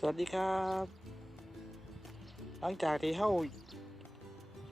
สวัสดีครับ หลังจากที่เข้า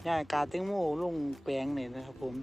ย่างกาเต็งโม่ลงแปลงเนี่ยนะครับผม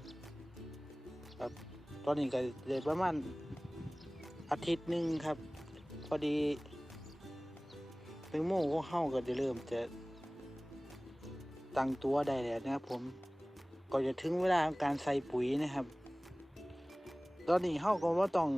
ครับตอนนี้ก็เลยประมาณอาทิตย์หนึ่งครับ พอดีเต็งโม่ของเข้าก็จะเริ่มจะตั้งตัวได้แล้วนะครับผมก็จะถึงเวลาของการใส่ปุ๋ยนะครับ ตอนนี้เข้าก็ว่าต้อง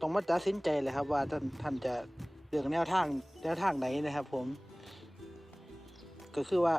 ต้องมาตัดสินใจเลยครับว่าท่านท่านจะ ลือกแนวทางแนวทางไหนนะครับ ผม ก็คือว่า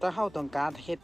ถ้าเข้าต้องการเฮ็ด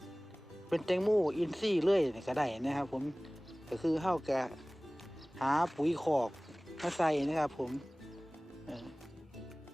เป็นแตงโมอินซี่เลยนี่ก็ได้นะครับ ผมก็คือเข้ากับหาปุ๋ยขอกมาใส่นะครับ ผมเอ่อ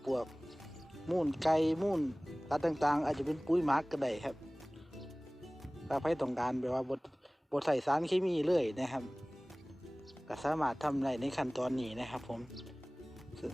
พวกมูนไก่มูนสัตว์ต่าง ๆ อาจจะเป็นปุ๋ยหมักก็ได้ครับถ้าใครต้องการแบบว่าบดบดใส่สารเคมีเลยนะครับก็สามารถทำได้ในขั้นตอนนี้นะครับ ผม ซึ่ง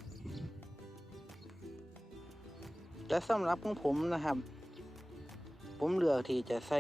และสำหรับของผมนะครับ ผมเลือกที่จะใส่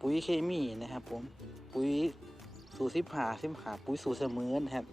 ปุ๋ยเคมีนะครับ ผมปุ๋ยสูตรสิบหาสิบหาปุ๋ยสูตรเสมอนะครับ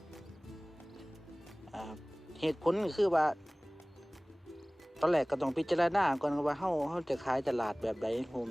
เหตุผลคือว่า ตอนแรกก็ต้องพิจารณาก่อนว่าเฮาเฮาจะขายตลาดแบบใดผม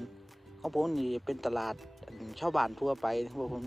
ของผมนี่เป็นตลาดชาวบ้านทั่วไปนะครับผม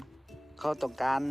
เขาต้องการ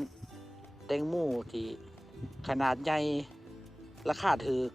แตงโมที่ ขนาดใหญ่ราคาถูก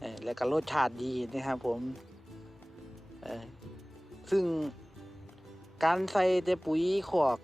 เอ่อและก็รสชาติดีนะครับผมซึ่งการใส่แต่ปุ๋ยขอก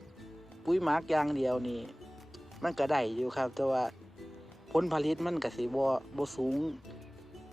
ปุ๋ยหมักอย่างเดียวนี่ มันก็ได้อยู่ครับ แต่ว่าผลผลิตมันก็สิบ่บ่สูง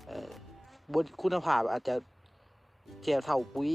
เอ่อบคุณภาพอาจจะเทียบเท่าปุ๋ย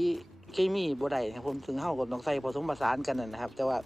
เคมีบ่ได้นะครับผมถึงเฮาก็ต้องใส่ผสมผสานกันนะนะครับ แต่ว่า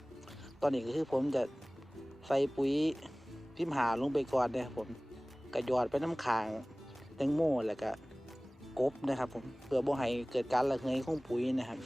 ตอนนี้ก็คือผมจะใส่ปุ๋ย พิมหาลงไปก่อนนะครับผมก็หยอดไปน้ำขางแตงโมแล้วก็กบนะครับ ผมเพื่อบ่ให้เกิดการระเหยของปุ๋ยนะครับ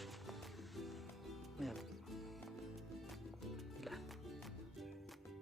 นี่ย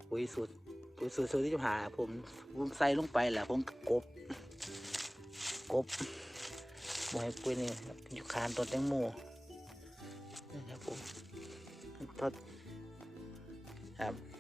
ปุ๋ยสูตรปุ๋ยสูตรสูตรที่จะหาผมผมใส่ลงไปแหละผมก็กบกบบอยปุ้ยนี่คือยู่คานต้นแตงโมนะครับผมทอดครับ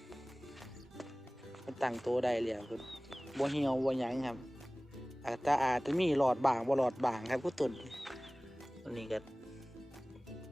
ตั้งตัวได้เลยครับบัวเหี่ยวบัวหยังครับอาจจะอาจจะมีหลอดบางบ่หลอดบางครับก็ต้นตัวนี้ก็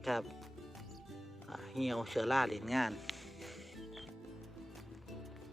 ครับเหี่ยวเชื้อราเล่นงาน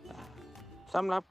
อ่าสำหรับ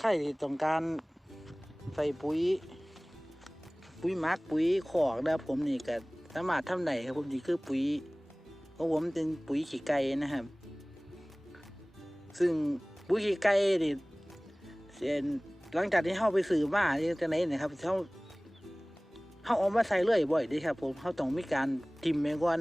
ใครที่ต้องการใส่ปุ๋ย ปุ๋ยมักปุ๋ยขอกนะผมนี่ก็สามารถทำได้ครับผมนี่คือปุ๋ยของผมเป็นปุ๋ยขี้ไก่นะครับ ซึ่ง ปุ๋ยขี้ไก่นี่เสียนหลังจากที่เข้าไปซื้อมาที่จะไหนนะครับเขาเขาเอามาใส่เรื่อยบ่อยดีครับ ผมเขาต้องมีการทิมไปก่อน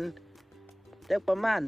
แล้วประมาณ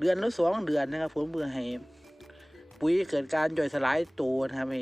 เดือนหรือสองเดือนนะครับ ผมเพื่อให้ปุ๋ยเกิดการย่อยสลายตัวนะครับให้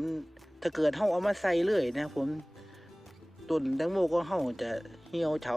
มันถ้าเกิดเขาเอามาใส่เรื่อยนะครับผมต้นแตงโมก็เห่าจะเหี่ยวเฉา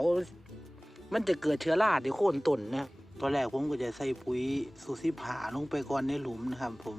มันจะเกิดเชื้อราที่โค่นต้นนะครับ ตอนแรกผมก็จะใส่ปุ๋ยสูสิผาลงไปก่อนในหลุมนะครับ ผม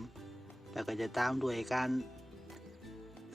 แล้วก็จะตามด้วยการ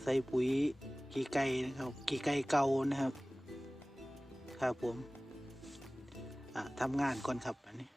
ใส่ปุ๋ยกีไก่นะครับกีไก่เก่านะครับครับผมทำงานก่อนครับอันนี้